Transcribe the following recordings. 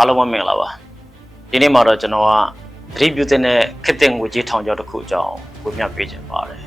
အားလုံးပဲမင်္ဂလာပါဒီနေ့မှာတော့ကျွန်တော်ကသတိပြုတဲ့ခက်တဲ့ငွေကြေးထောင်ကျောက်တစ်ခုအကြောင်းကိုမျှပေးခြင်းပါတယ်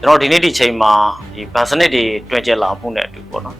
ကျွန်တော်ဒီနေ့ဒီချိန်မှာဒီဘဏ်စနစ်တွေတွင်ကျလာမှုနဲ့အတူပေါ့နော်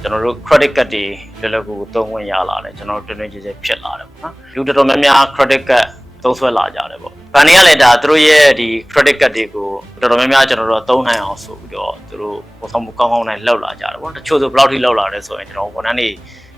ကျွန်တော်တို့ credit card တွေလွယ်လွယ်ကူကူသုံးဝင်ရလာတယ်ကျွန်တော်တို့တွင်တွင်ကျကျဖြစ်လာတယ်ပေါ့နော်လူတော်တော်များများ credit card သုံးဆွဲလာကြတယ်ပေါ့ဘဏ်တွေကလည်းဒါသူတို့ရဲ့ဒီ credit card တွေကိုတော်တော်များများကျွန်တော်တို့သုံးနိုင်အောင်ဆိုပြီးတော့သူတို့ပုံဆောင်မှုကောင်းကောင်းနဲ့လောက်လာကြတယ်ပေါ့နော်တချို့ဆိုဘယ်လောက်ထိလောက်လာလဲဆိုရင်ကျွန်တော်ဝန်ထမ်းတွေ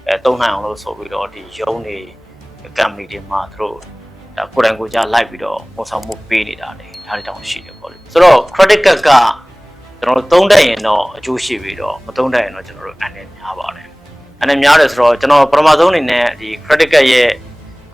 အဲသုံးနိုင်အောင်လို့ဆိုပြီးတော့ဒီရုံးတွေ company တွေမှာသူတို့ဒါကိုယ်တိုင်ကိုယ်ကြားလိုက်ပြီးတော့ပုံဆောင်မှုပေးနေတာလေဒါတွေတောင်ရှိတယ်ပေါ့လေဆိုတော့ credit card ကကျွန်တော်တို့သုံးတတ်ရင်တော့အကျိုးရှိပြီးတော့မသုံးတတ်ရင်တော့ကျွန်တော်တို့အန်နဲ့များပါတယ်အန်နဲ့များတယ်ဆိုတော့ကျွန်တော်ပထမဆုံးအနေနဲ့ဒီ credit card ရဲ့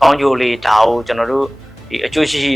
ကောင်းကျိုးလေးဒါကိုကျွန်တော်တို့ဒီအကျိုးရှိရှိ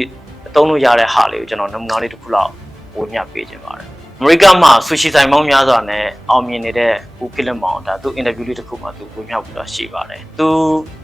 အသုံးလို့ရတဲ့ဟာလေးကိုကျွန်တော်နမူနာလေးတစ်ခုလောက်ဝင်မြပေးခြင်းပါတယ် အမေရိကမှာဆူရှီဆိုင်ပေါင်းများစွာနဲ့အောင်မြင်နေတဲ့ဦးဖိလစ်မောင်ဒါသူအင်တာဗျူးလေးတစ်ခုမှသူဝင်မြောက်ပြီးတော့ရှိပါတယ်။သူ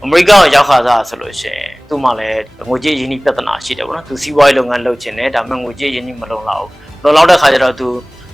အမေရိကကိုရောက်ခါစားဆိုလို့ရှိရင်သူမှလည်းငွေကြေးရင်းနှီးပြဿနာရှိတယ်ပေါ့နော်။သူစီးပွားရေးလုပ်ငန်းလုပ်ချင်တယ်ဒါပေမဲ့ငွေကြေးရင်းနှီးမလုံလောက်ဘူး။လုံလောက်တဲ့ခါကျတော့သူ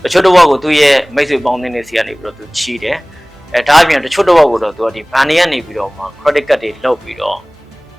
တချို့တော့ကိုသူ့ရဲ့မိတ်ဆွေပေါင်းသင်းတွေစီကနေပြီးတော့သူချီးတယ်။အဲဒါအပြင်တချို့တော့ကိုတော့သူကဒီဘဏ်တွေကနေပြီးတော့မှ credit card တွေလုပ်ပြီးတော့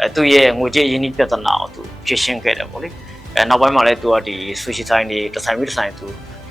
အဲသူ့ရဲ့ငွေကြေးရင်းနှီးပြဿနာကိုသူဖြေရှင်းခဲ့တယ်ပေါ့လေ။အဲနောက်ပိုင်းမှာလည်းသူကဒီဆူရှီဆိုင်တွေတစ်ဆို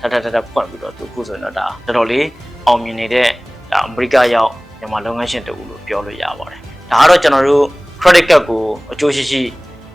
င်ပြီးတစ်ဆိုင်သူထထထထဖွင့်ပြီးတော့သူအခုဆိုရင်တော့ဒါတော်တော်လေးအောင်မြင်နေတဲ့ဒါအမေရိကရောက်မြန်မာလုပ်ငန်းရှင်တူလို့ပြောလို့ရပါတယ်။ဒါကတော့ကျွန်တော်တို့ credit card ကိုအကျိုးရှိရှိ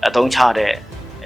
အသုံးချတဲ့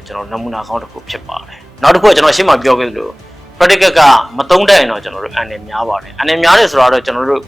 ကျွန်တော်နမူနာကောင်းတစ်ခုဖြစ်ပါတယ်။နောက်တစ်ခုကကျွန်တော်ရှင်းမပြောခဲ့သလို credit card ကမသုံးတဲ့ရင်တော့ကျွန်တော်တို့အန်နေများပါတယ်။အန်နေများတယ်ဆိုတော့ကျွန်တော်တို့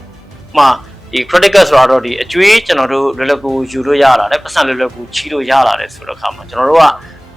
မှဒီ credit card ဆိုတာတော့ဒီအကျွေးကျွန်တော်တို့လွယ်လွယ်ကူယူလို့ရလာတယ်ပတ်စံလွယ်လွယ်ကူချီးလို့ရလာတယ်ဆိုတော့ခါမှာကျွန်တော်တို့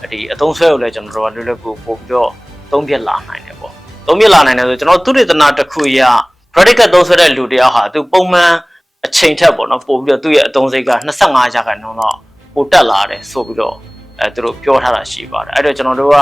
ကဒီအသုံးဆွဲကိုလည်းကျွန်တော်တို့ကလွယ်လွယ်ကူပို့ပြီးတော့သုံးပြလာနိုင်တယ်ပေါ့ သုံးပြလာနိုင်တယ်ဆိုကျွန်တော်သူတေသနာတစ်ခုရ credit card သုံးဆွဲတဲ့လူတယောက်ဟာသူပုံမှန်အချိန်ထက်ပေါ့နော်ပို့ပြီးတော့သူ့ရဲ့အသုံးစိတ်က25ရာခိုင်နှုန်းတော့ပိုတက်လာတယ်ဆိုပြီးတော့အဲသူတို့ပြောထားတာရှိပါတယ်အဲ့တော့ကျွန်တော်တို့က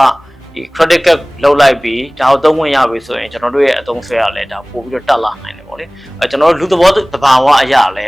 ဒီ credit card လောက်လိုက်ပြီးဒါကိုသုံးဝင်ရပြီဆိုရင်ကျွန်တော်တို့ရဲ့အသုံးဆွဲရလဲဒါပို့ပြီးတော့တက်လာနိုင်တယ်ပေါ့လေအဲကျွန်တော်တို့လူသဘောတဘာဝအရာလဲ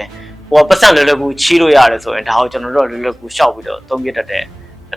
ဟိုပတ်စံလွယ်လွယ်ကူချီးလို့ရတယ်ဆိုရင်ဒါကိုကျွန်တော်တို့လွယ်လွယ်ကူရှောက်ပြီးတော့သုံးပြတတ်တဲ့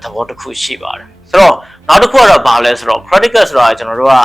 သဘောတစ်ခုရှိပါတယ်ဆိုတော့နောက်တစ်ခုကတော့ဘာလဲဆိုတော့ credit card ဆိုတာကျွန်တော်တို့က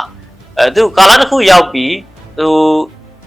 အဲသူကာလတစ်ခုရောက်ပြီးသူ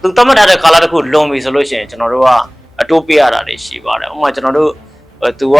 သူတတ်မှတ်ထားတဲ့ကာလတစ်ခုလွန်ပြီဆိုလို့ရှိရင်ကျွန်တော်တို့ကအတိုးပေးရတာတွေရှိပါတယ်ဥပမာကျွန်တော်တို့သူက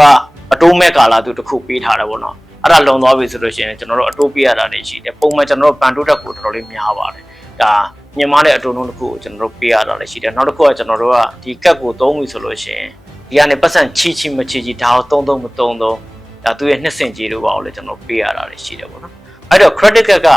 အတိုးမဲ့ကာလသူတစ်ခုပေးထားတယ်ပေါ့နော်အဲ့ဒါလွန်သွားပြီဆိုလို့ရှိရင်ကျွန်တော်တို့အတိုးပေးရတာတွေရှိတယ်ပုံမှန်ကျွန်တော်တို့ပန်တိုးတက်ကိုတော်တော်လေးများပါတယ်ဒါညမတဲ့အတူလုံးတစ်ခုကိုကျွန်တော်တို့ပေးရတာလည်းရှိတယ်နောက်တစ်ခုကကျွန်တော်တို့ကဒီကက်ကိုသုံးပြီဆိုလို့ရှိရင်ဒီကနေပတ်စံချီချီမချီချီဒါကိုသုံးသုံးမသုံးသုံးဒါသူရဲ့နှစ်ဆင့်ကြီးတို့ပါအောင်လည်းကျွန်တော်ပေးရတာလည်းရှိတယ်ပေါ့နော်အဲ့တော့ credit card က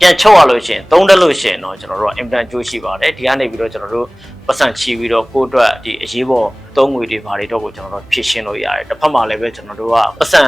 ပြန်ချုပ်ရလို့ရှိရင်သုံးတက်လို့ရှိရင်တော့ကျွန်တော်တို့ကအင်တန်ကြိုးရှိပါတယ်ဒီကနေပြီးတော့ကျွန်တော်တို့ပတ်စံချီပြီးတော့ကိုယ့်အတွက်ဒီအရေးပေါ်သုံးငွေတွေဘာတွေတော့ကိုကျွန်တော်တို့ဖြည့်ရှင်းလို့ရတယ်တစ်ဖက်မှာလည်းပဲကျွန်တော်တို့ကပတ်စံ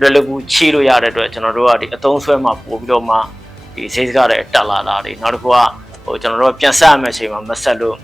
လွယ်လွယ်ကူချီလို့ရတဲ့အတွက်ကျွန်တော်တို့ကဒီအသုံးဆွဲမှာပို့ပြီးတော့မှဒီဈေးစကားတွေတက်လာတာတွေနောက်တစ်ခုကဟိုကျွန်တော်တို့ကပြန်ဆက်ရမယ့်အချိန်မှာမဆက်လို့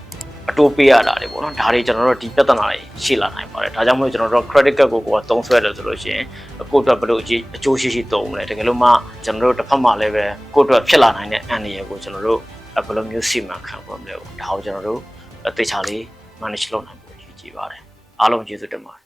အတိုးပေးရတာတွေပေါ့နော်ဒါတွေကျွန်တော်တို့ဒီပြဿနာတွေရှိလာနိုင်ပါတယ်ဒါကြောင့်မို့ကျွန်တော်တို့ credit card ကိုကိုယ်ကသုံးဆွဲတယ်ဆိုလို့ရှိရင်ကိုယ့်အတွက်ဘယ်လိုအကျိအကျိုးရှိရှိသုံးမလဲတကယ်လို့မှကျွန်တော်တို့တစ်ဖက်မှာလည်းပဲကိုယ့်အတွက်ဖြစ်လာနိုင်တဲ့အန္တရာယ်ကိုကျွန်တော်တို့ဘယ်လိုမျိုးစီမံခန့်ခွဲမလဲပေါ့ဒါကိုကျွန်တော်တို့အသေးချာလေး manage လုပ်နိုင်ဖို့ရည်ကြည်ပါတယ်အားလုံးကျေးဇူးတင်ပါတယ်